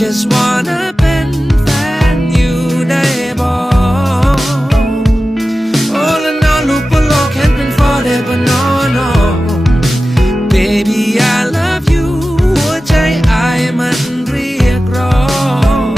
just wanna เป็นแฟนอยู่ได้บอกโอ้และนอนลูกบนโลกเห็นเป็น forever no no baby I love you หัวใจไอายมันเรียกร้อง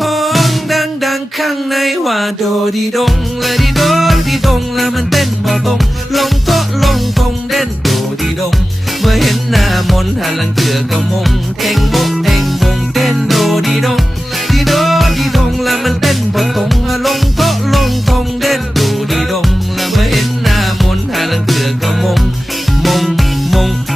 ห้องดังดังๆข้างในว่าโดดีดงและดีโดดีดงแล้วมันเต้นบ่ตรงลงโต๊ะลงทงเด่นโดดีดงเมื่อเห็นหน้ามนหันหลังเถื่อก็มงเท่งโมกเท่งมงเ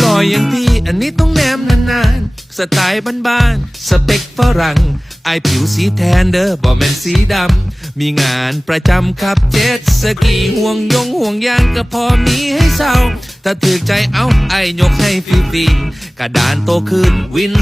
ปล่ออย่างพี่ อันนี้ต้องแนมนานๆ สไตล์บ้านๆ สเปคฝรั่ง ไอายผิวสีแทนเดอร์บอแมนสีดำ มีงานประจำขับเจ็ดสกีห่วงยงห่วงยางก็พอมีให้เศร้า ถ้าถือใจเอาไอยกให้ฟรีๆกระดานโตขึ้นวิน